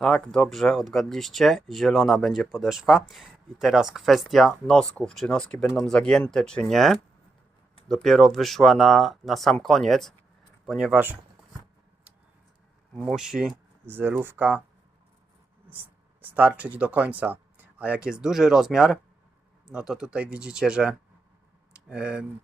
Tak, dobrze odgadliście. Zielona będzie podeszwa. I teraz kwestia nosków. Czy noski będą zagięte, czy nie. Dopiero wyszła na, na sam koniec, ponieważ musi zelówka starczyć do końca. A jak jest duży rozmiar, no to tutaj widzicie, że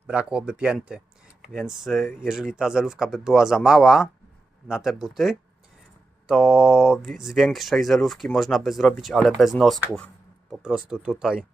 brakłoby pięty. Więc y, jeżeli ta zelówka by była za mała na te buty, to z większej zelówki można by zrobić, ale bez nosków. Po prostu tutaj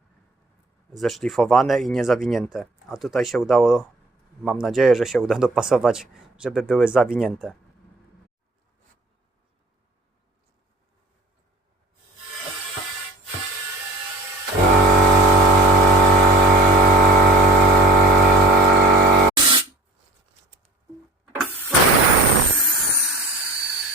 zeszlifowane i niezawinięte. A tutaj się udało, mam nadzieję, że się uda dopasować, żeby były zawinięte.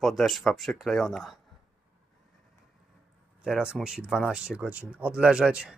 Podeszwa przyklejona. Teraz musi 12 godzin odleżeć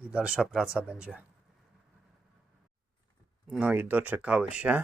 i dalsza praca będzie. No i doczekały się.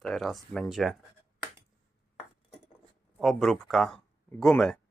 Teraz będzie obróbka gumy.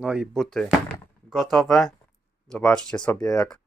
No i buty gotowe. Zobaczcie sobie, jak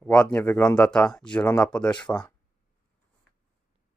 ładnie wygląda ta zielona podeszwa.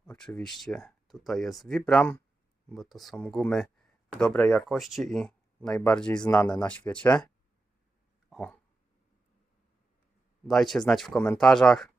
Oczywiście tutaj jest Vibram, bo to są gumy dobrej jakości i najbardziej znane na świecie. O. Dajcie znać w komentarzach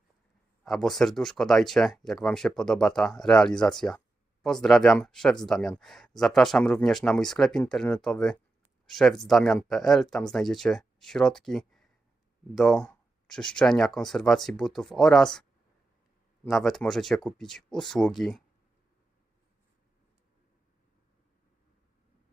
albo serduszko dajcie, jak Wam się podoba ta realizacja. Pozdrawiam, szef Damian. Zapraszam również na mój sklep internetowy szewcdamian.pl. Tam znajdziecie środki do czyszczenia, konserwacji butów oraz nawet możecie kupić usługi